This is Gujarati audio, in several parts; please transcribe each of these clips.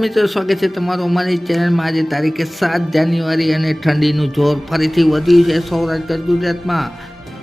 મિત્રો, સ્વાગત છે તમારું અમારી ચેનલમાં. આજે તારીખે સાત જાન્યુઆરી અને ઠંડીનું જોર ફરીથી વધ્યું છે સૌરાષ્ટ્ર, ગુજરાતમાં.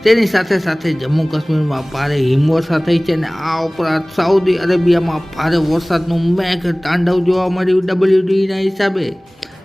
તેની સાથે સાથે જમ્મુ કાશ્મીરમાં ભારે હિમવર્ષા થઈ છે અને આ ઉપરાંત સાઉદી અરેબિયામાં ભારે વરસાદનું મેઘ તાંડવ જોવા મળ્યું ડબલ્યુડીના હિસાબે.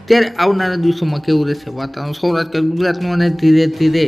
ત્યારે આવનારા દિવસોમાં કેવું રહેશે વાતાવરણ? સૌરાષ્ટ્ર, ગુજરાતનું અને ધીરે ધીરે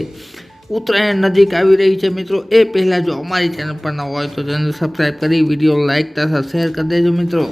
ઉત્તરાયણ નજીક આવી રહી છે મિત્રો. એ પહેલાં જો અમારી ચેનલ પર ન હોય તો ચેનલ સબસ્ક્રાઈબ કરી, વીડિયો લાઇક તથા શેર કરી દેજો મિત્રો.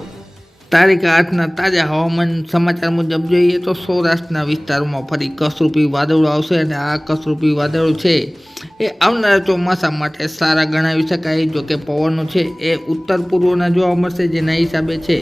તારીખ આઠના તાજા હવામાન સમાચાર મુજબ જોઈએ તો સૌરાષ્ટ્રના વિસ્તારોમાં ફરી કસરૂપી વાદળો આવશે અને આ કસરૂપી વાદળો છે એ આવનારા ચોમાસા માટે સારા ગણાવી શકાય. જો કે પવનો છે એ ઉત્તર પૂર્વના જોવા મળશે જેના હિસાબે છે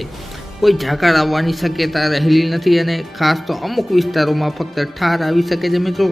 કોઈ ઝાકળ આવવાની શક્યતા રહેલી નથી અને ખાસ તો અમુક વિસ્તારોમાં ફક્ત ઠાર આવી શકે છે મિત્રો.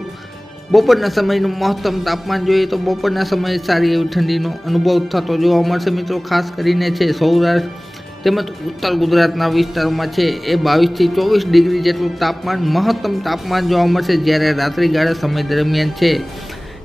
બપોરના સમયનું મહત્તમ તાપમાન જોઈએ તો બપોરના સમયે સારી એવી ઠંડીનો અનુભવ થતો જોવા મળશે મિત્રો. ખાસ કરીને છે સૌરાષ્ટ્ર તેમજ ઉત્તર ગુજરાતના વિસ્તારોમાં છે એ બાવીસથી ચોવીસ ડિગ્રી જેટલું તાપમાન, મહત્તમ તાપમાન જોવા મળશે જ્યારે રાત્રિગાળા સમય દરમિયાન છે.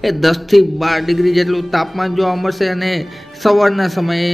એ દસથી બાર ડિગ્રી જેટલું તાપમાન જોવા મળશે અને સવારના સમયે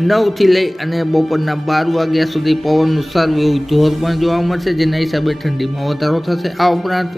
નવથી લઈ અને બપોરના બાર વાગ્યા સુધી પવનનું સારું એવું જોર પણ જોવા મળશે, જેના હિસાબે ઠંડીમાં વધારો થશે. આ ઉપરાંત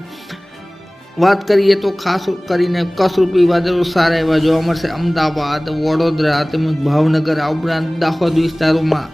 વાત કરીએ તો ખાસ કરીને કસરૂપી વાદળો સારા એવા જોવા મળશે. અમદાવાદ, વડોદરા તેમજ ભાવનગર આ ઉપરાંત દાહોદ વિસ્તારોમાં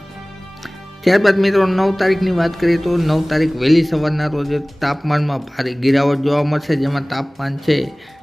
ત્યારબાદ મિત્રો નવ તારીખની વાત કરીએ તો નવ તારીખ વહેલી સવારના રોજ તાપમાનમાં ભારે ગિરાવટ જોવા મળશે, જેમાં તાપમાન છે,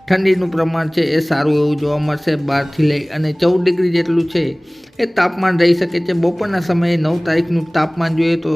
ઠંડીનું પ્રમાણ છે એ સારું એવું જોવા મળશે. બારથી લઈ અને ચૌદ ડિગ્રી જેટલું છે એ તાપમાન રહી શકે છે. બપોરના સમયે નવ તારીખનું તાપમાન જોઈએ તો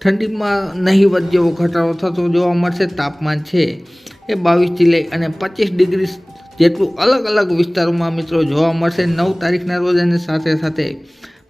ઠંડીમાં નહીવત જેવો ઘટાડો થતો જોવા મળશે. તાપમાન છે એ બાવીસથી લઈ અને પચીસ ડિગ્રી જેટલું અલગ અલગ વિસ્તારોમાં મિત્રો જોવા મળશે. નવ તારીખના રોજ અને સાથે સાથે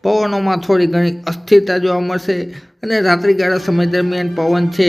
પવનોમાં થોડી ઘણી અસ્થિરતા જોવા મળશે અને રાત્રિગાળા સમય દરમિયાન પવન છે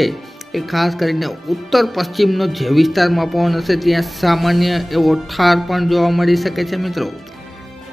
એ ખાસ કરીને ઉત્તર પશ્ચિમનો જે વિસ્તારમાં પવન હશે ત્યાં સામાન્ય એવો ઠાર પણ જોવા મળી શકે છે મિત્રો.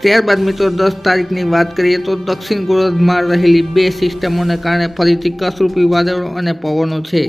ત્યારબાદ મિત્રો દસ તારીખની વાત કરીએ તો દક્ષિણ ગોળાર્ધમાં રહેલી બે સિસ્ટમોને કારણે ફરીથી કસરૂપી વાદળો અને પવનો છે.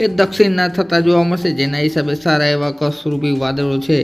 એ દક્ષિણના થતા જોવા મળશે જેના હિસાબે સારા એવા કસરૂપી વાદળો છે.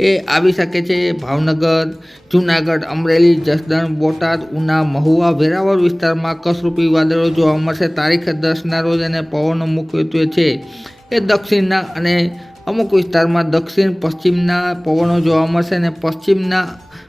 એ આવી શકે છે. ભાવનગર, જૂનાગઢ, અમરેલી, જસદણ, બોટાદ, ઉના, મહુવા, વેરાવળ વિસ્તારમાં કસરૂપી વાદળો જોવા મળશે. તારીખ દસના રોજ અને પવનો મુખ્યત્વે છે. એ દક્ષિણના અને અમુક વિસ્તારમાં દક્ષિણ પશ્ચિમના પવનો જોવા મળશે અને પશ્ચિમના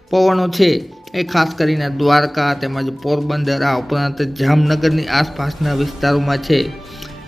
પવનો છે એ ખાસ કરીને દ્વારકા તેમજ પોરબંદર, આ ઉપરાંત જામનગરની આસપાસના વિસ્તારોમાં છે.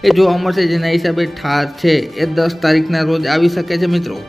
એ જોવા મળશે જેના હિસાબે ઠાર છે. એ દસ તારીખના રોજ આવી શકે છે મિત્રો.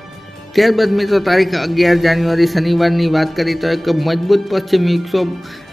ત્યારબાદ મિત્રો તારીખ અગિયાર જાન્યુઆરી શનિવારની વાત કરી તો એક મજબૂત પશ્ચિમ વિક્ષોભ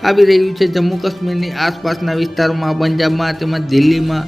આવી રહ્યું છે. જમ્મુ કાશ્મીરની આસપાસના વિસ્તારોમાં, પંજાબમાં તેમજ દિલ્હીમાં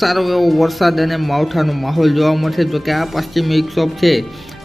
સારો એવો વરસાદ અને માવઠાનો માહોલ જોવા મળશે. જો કે આ પશ્ચિમ વિક્ષોભ છે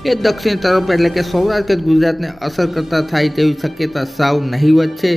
એ દક્ષિણ તરફ એટલે કે સૌરાષ્ટ્ર ગુજરાતને અસર કરતા થાય તેવી શક્યતા સાવ નહીવત છે.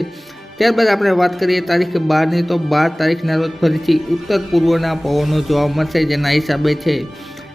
ત્યારબાદ આપણે વાત કરીએ તારીખ બારની, તો બાર તારીખના રોજ ફરીથી ઉત્તર પૂર્વના પવનો જોવા મળશે, જેના હિસાબે છે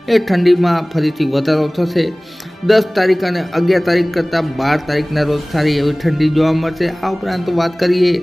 એ ઠંડીમાં ફરીથી વધારો થશે. દસ તારીખ અને અગિયાર તારીખ કરતાં બાર તારીખના રોજ સારી એવી ઠંડી જોવા મળશે. આ ઉપરાંત વાત કરીએ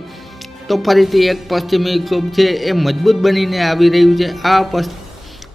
તો ફરીથી એક પશ્ચિમી વિક્ષોભ છે એ મજબૂત બનીને આવી રહ્યું છે. આ પશ્ચિમ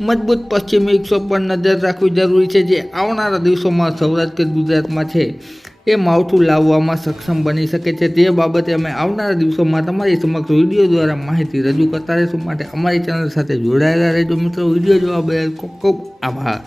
મજબૂત પશ્ચિમી વિક્ષોભ પર નજર રાખવી જરૂરી છે જે આવનારા દિવસોમાં સૌરાષ્ટ્ર ગુજરાતમાં છે. એ માવઠું લાવવામાં સક્ષમ બની શકે છે. તે બાબતે અમે આવનારા દિવસોમાં તમારી સમક્ષ વીડિયો દ્વારા માહિતી રજૂ કરતા રહીશું. માટે અમારી ચેનલ સાથે જોડાયેલા રહેજો મિત્રો. વીડિયો જોવા બદલ ખૂબ ખૂબ આભાર.